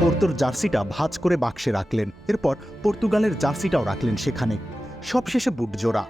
পোর্তোর জার্সিটা ভাঁজ করে বাক্সে রাখলেন। এরপর পর্তুগালের জার্সিটাও রাখলেন সেখানে। সবশেষে বুট জোড়া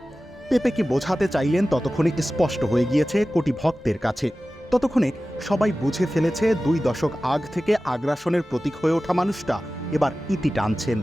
পেপে কি বোঝাতে চাইলেন ততক্ষণে স্পষ্ট হয়ে গিয়েছে কোটি ভক্তের কাছে। ততক্ষণে সবাই বুঝে ফেলেছে দুই দশক আগ থেকে আগ্রাসনের প্রতীক হয়ে ওঠা মানুষটা এবার ইতি টানছেন।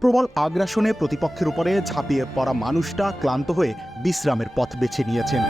প্রবল আগ্রাসনে প্রতিপক্ষের উপরে ঝাঁপিয়ে পড়া মানুষটা ক্লান্ত হয়ে বিশ্রামের পথ বেছে নিয়েছেন।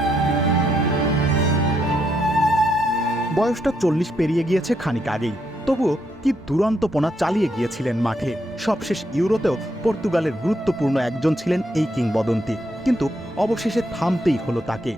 বয়সটা চল্লিশ পেরিয়ে গিয়েছে খানিক আগেই। তবুও কি দুরন্তপনা চালিয়ে গিয়েছিলেন মাঠে। সবশেষ ইউরোতেও পর্তুগালের গুরুত্বপূর্ণ একজন ছিলেন এই কিংবদন্তি। কিন্তু অবশেষে থামতেই হলো তাকে।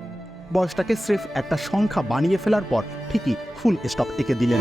বয়সটাকে স্রেফ একটা সংখ্যা বানিয়ে ফেলার পর ঠিকই ফুল স্টপ এঁকে দিলেন।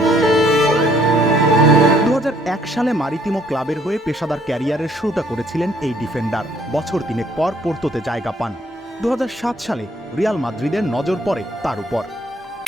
দু হাজার এক সালে মারিতিমো ক্লাবের হয়ে পেশাদার ক্যারিয়ারের শুরুটা করেছিলেন এই ডিফেন্ডার। বছর তিনেক পর পোর্তোতে জায়গা পান। দু হাজার সাত সালে রিয়াল মাদ্রিদের নজর পড়ে তার উপর।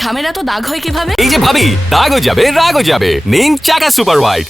খামেরা তো দাগ হয় কীভাবে? এই যে ভাবি দাগও যাবে রাগও যাবে। নিন চাকা সুপার হোয়াইট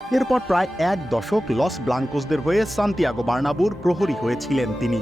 এরপর প্রায় এক দশক লস ব্লাঙ্কোসদের হয়ে সান্তিয়াগো বার্নাবুর প্রহরী হয়েছিলেন তিনি।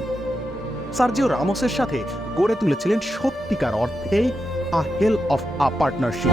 সার্জিও রামোসের সাথে গড়ে তুলেছিলেন সত্যিকার অর্থেই আ হেল অফ আ পার্টনারশিপ।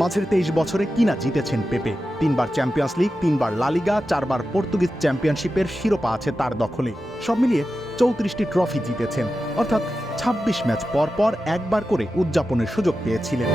মাঝের তেইশ বছরে কিনা জিতেছেন পেপে। তিনবার চ্যাম্পিয়ন্স লিগ তিনবার লালিগা চারবার পর্তুগিজ চ্যাম্পিয়নশিপের শিরোপা আছে তার দখলে। সব মিলিয়ে চৌত্রিশটি ট্রফি জিতেছেন। অর্থাৎ ২৬ ম্যাচ পর পর একবার করে উদযাপনের সুযোগ পেয়েছিলেন।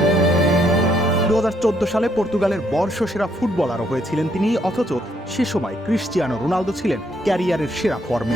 দু হাজার চোদ্দ সালে পর্তুগালের বর্ষসেরা ফুটবলারও হয়েছিলেন তিনি, অথচ সে সময় ক্রিশ্চিয়ানো রোনালদো ছিলেন ক্যারিয়ারের সেরা ফর্মে।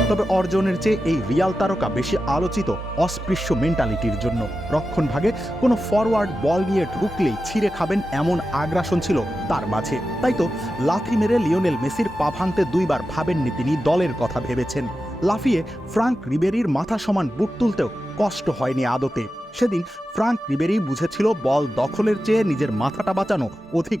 তবে অর্জনের চেয়ে এই রিয়াল তারকা বেশি আলোচিত, অস্পৃশ্য মেন্টালিটির জন্য। রক্ষণভাগে কোনো ফরওয়ার্ড বল নিয়ে ঢুকলেই ছিঁড়ে খাবেন এমন আগ্রাসন ছিল তার মাঝে। তাই তো লাথি মেরে লিওনেল মেসির পা ভাঙতে দুইবার ভাবেননি তিনি, দলের কথা ভেবেছেন। লাফিয়ে ফ্রাঙ্ক রিবেরির মাথা সমান বুট তুলতেও কষ্ট হয়নি আদতে। সেদিন ফ্রাঙ্ক রিবেরি বুঝেছিল বল দখলের চেয়ে নিজের মাথাটা বাঁচানো অধিক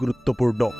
গুরুত্বপূর্ণ।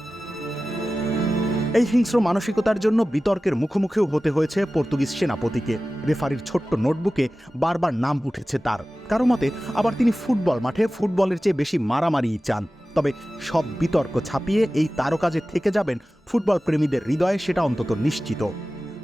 এই হিংস্র মানসিকতার জন্য বিতর্কের মুখোমুখিও হতে হয়েছে পর্তুগিজ সেনাপতিকে। রেফারির ছোট্ট নোটবুকে বারবার নাম উঠেছে তার। কারও মতে, আবার তিনি ফুটবল মাঠে ফুটবলের চেয়ে বেশি মারামারিই চান। তবে সব বিতর্ক ছাপিয়ে এই তারকাজে থেকে যাবেন ফুটবল প্রেমীদের হৃদয়ে সেটা অন্তত নিশ্চিত।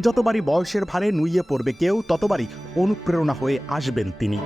যতবারই বয়সের ভারে নুইয়ে পড়বে কেউ, ততবারই অনুপ্রেরণা হয়ে আসবেন তিনি।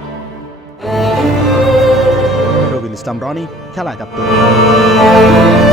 রবিল ইসলাম, রনি খেলা একাত্তর